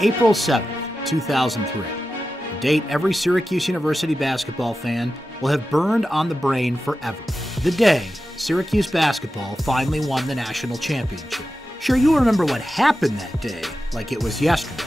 April 7th, 2003. A date every Syracuse University basketball fan will have burned on the brain forever. The day Syracuse basketball finally won the national championship. Sure, you remember what happened that day like it was yesterday.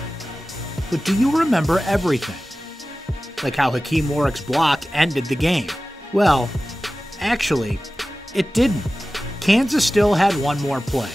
But do you remember everything? Like how Hakim Warrick's block ended the game? Well, actually, it didn't. Kansas still had one more play.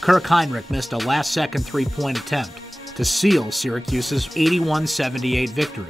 Kirk Hinrich missed a last second three point attempt to seal Syracuse's 81 78 victory.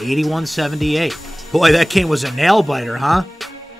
81 78. Boy, that game was a nail biter, huh?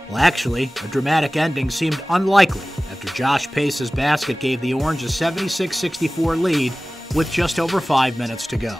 Well, actually, a dramatic ending seemed unlikely after Josh Pace's basket gave the Orange a 76 64 lead with just over five minutes to go.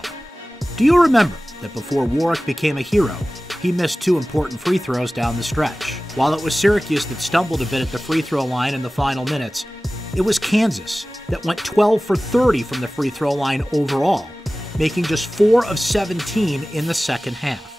Do you remember that before Warrick became a hero, he missed two important free throws down the stretch? While it was Syracuse that stumbled a bit at the free throw line in the final minutes, it was Kansas that went 12 for 30 from the free throw line overall, making just 4 of 17 in the second half.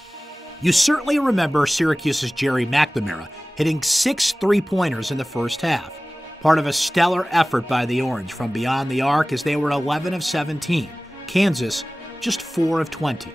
You certainly remember Syracuse's Gerry McNamara hitting six three pointers in the first half, part of a stellar effort by the Orange from beyond the arc as they were 11 of 17, Kansas just 4 of 20.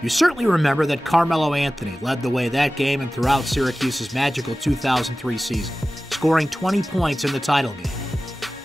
You certainly remember that Carmelo Anthony led the way that game and throughout Syracuse's magical 2003 season, scoring 20 points in the title game.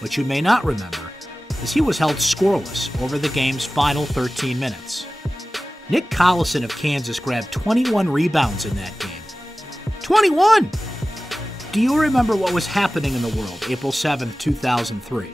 What you may not remember is he was held scoreless over the game's final 13 minutes. Nick Collison of Kansas grabbed 21 rebounds in that game. 21! Do you remember what was happening in the world April 7, 2003?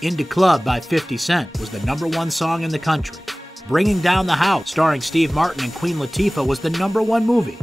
In Da Club by 50 Cent was the number one song in the country. Bringing Down the House, starring Steve Martin and Queen Latifah, was the number one movie.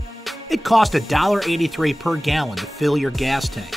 It cost $1.83 per gallon to fill your gas tank.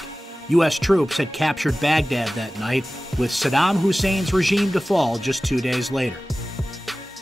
U.S. troops had captured Baghdad that night, with Saddam Hussein's regime to fall just two days later.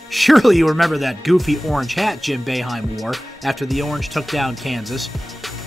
Surely you remember that goofy orange hat Jim Boeheim wore after the Orange took down Kansas,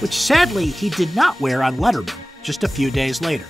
which sadly he did not wear on Letterman just a few days later.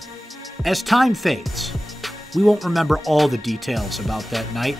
As time fades, we won't remember all the details about that night,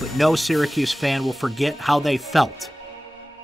but no Syracuse fan will forget how they felt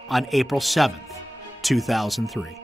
on April 7th, 2003.